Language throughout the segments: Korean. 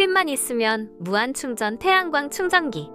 햇빛만 있으면 무한 충전 태양광 충전기.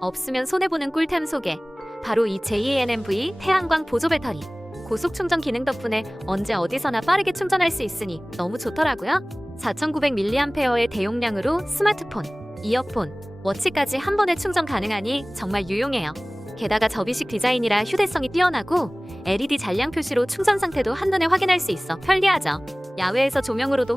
없으면 손해보는 꿀템 소개. 바로 이 JNMV 태양광 보조 배터리. 고속 충전 기능 덕분에 언제 어디서나 빠르게 충전할 수 있으니 너무 좋더라고요. 4900mAh의 대용량으로 스마트폰, 이어폰, 워치까지 한 번에 충전 가능하니 정말 유용해요. 게다가 접이식 디자인이라 휴대성이 뛰어나고 LED 잔량 표시로 충전 상태도 한눈에 확인할 수 있어 편리하죠. 야외에서 조명으로도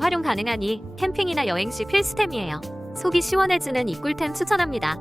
활용 가능하니 캠핑이나 여행 시 필수템이에요. 속이 시원해지는 이 꿀템 추천합니다.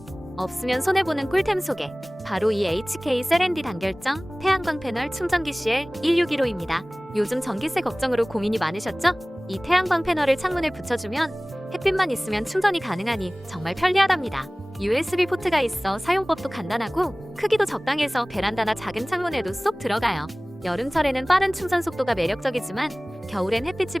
없으면 손해보는 꿀템 소개. 바로 이 HK 세렌디 단결정 태양광 패널 충전기 CL 1615입니다. 요즘 전기세 걱정으로 고민이 많으셨죠? 이 태양광 패널을 창문에 붙여주면 햇빛만 있으면 충전이 가능하니 정말 편리하답니다. USB 포트가 있어 사용법도 간단하고 크기도 적당해서 베란다나 작은 창문에도 쏙 들어가요. 여름철에는 빠른 충전 속도가 매력적이지만 겨울엔 햇빛이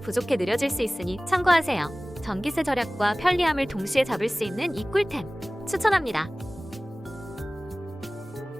부족해 느려질 수 있으니 참고하세요. 전기세 절약과 편리함을 동시에 잡을 수 있는 이 꿀템 추천합니다.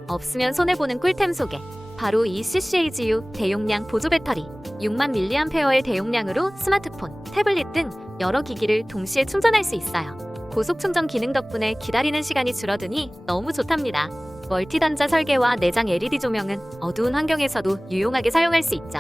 없으면 손해보는 꿀템 소개. 바로 이 CCAGU 대용량 보조 배터리 6만 mAh의 대용량으로 스마트폰, 태블릿 등 여러 기기를 동시에 충전할 수 있어요. 고속 충전 기능 덕분에 기다리는 시간이 줄어드니 너무 좋답니다. 멀티 단자 설계와 내장 LED 조명은 어두운 환경에서도 유용하게 사용할 수 있죠.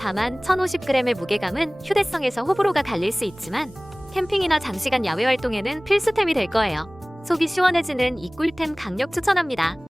다만 1050g의 무게감은 휴대성에서 호불호가 갈릴 수 있지만 캠핑이나 장시간 야외 활동에는 필수템이 될 거예요. 속이 시원해지는 이 꿀템 강력 추천합니다.